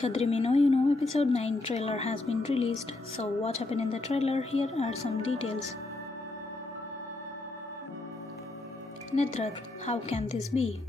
Kadrimi No You Know episode 9 trailer has been released. So, what happened in the trailer? Here are some details. Nidrat, how can this be?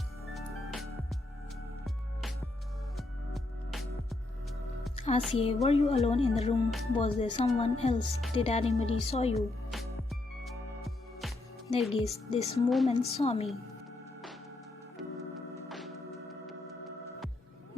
Asiye, were you alone in the room? Was there someone else? Did anybody saw you? Nergis, this woman saw me.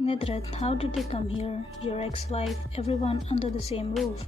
Nidrat, how did they come here? Your ex-wife, everyone under the same roof.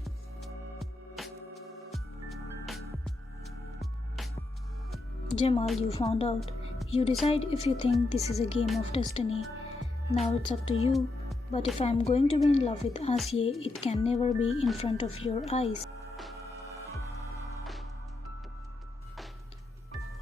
Jamal, you found out. You decide if you think this is a game of destiny. Now it's up to you. But if I'm going to be in love with Asiye, it can never be in front of your eyes.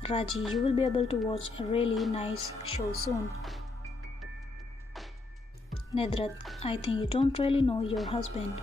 Raji, you will be able to watch a really nice show soon. Nedrat, I think you don't really know your husband.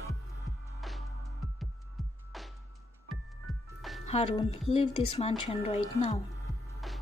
Harun, leave this mansion right now.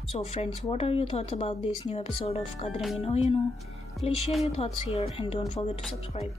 So, friends, what are your thoughts about this new episode of Kadrimin Oyunu? Please share your thoughts here and don't forget to subscribe.